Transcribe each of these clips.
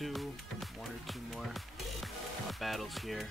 two, one or two more uh, battles here.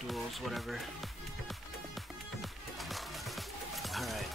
Duels, whatever. Alright.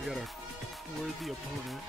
We got our worthy opponent.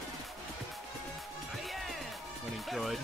Winning droid.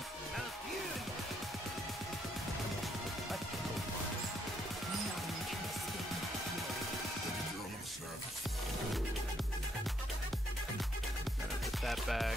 That back.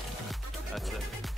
That's it.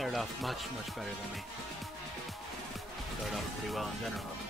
started off much, much better than me. Started off pretty well in general.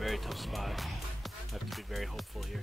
Very tough spot. I have to be very hopeful here.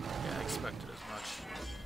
Yeah, I expected as much.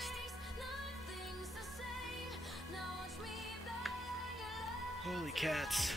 lost. Holy cats.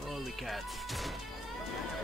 Holy cats.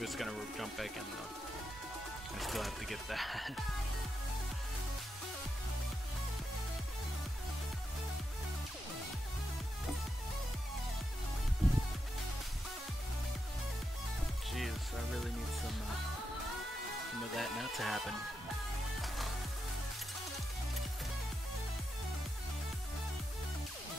Just gonna jump back in though. I still have to get that.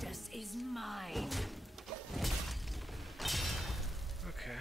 Justice is mine. Okay.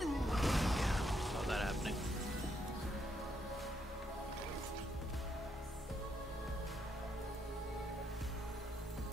Saw that happening.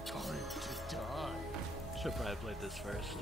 Time to. Should probably played this first.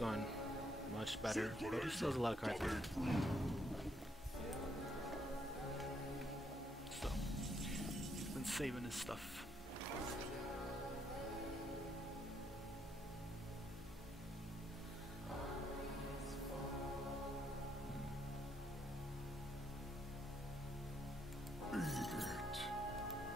Going much better, but he still has a lot of cards. So, he's been saving his stuff.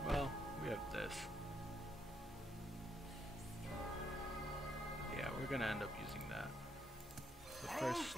Well, we have this. Yeah, we're gonna end up using that. First.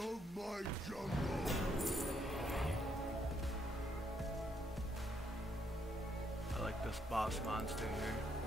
I like this boss monster here.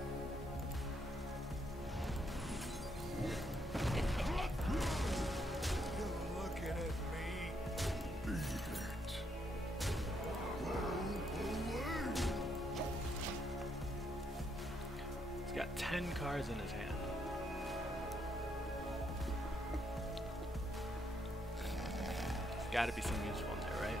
There's gotta be some useful in there, right?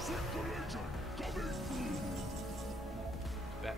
Circulation coming through. Back.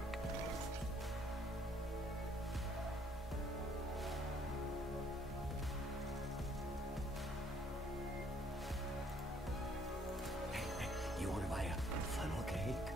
You want to buy a funnel cake?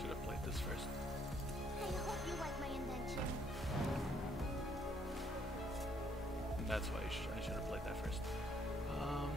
Should have played this first. And that's why I, sh I should have played that first. Um,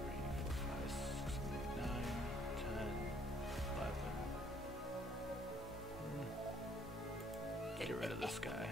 three, four, five, six, eight, nine, ten, eleven. Hmm. Get rid of this guy.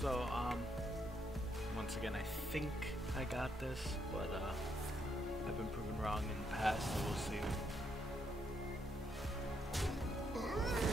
So, um, once again, I think I got this, but, uh, I've been proven wrong in the past, so we'll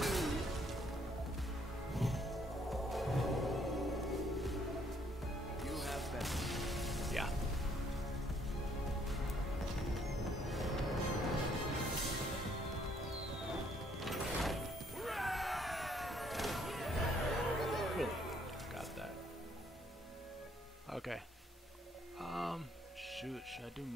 see.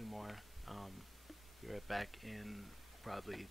Two more. Um, be right back in probably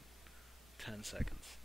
10 seconds.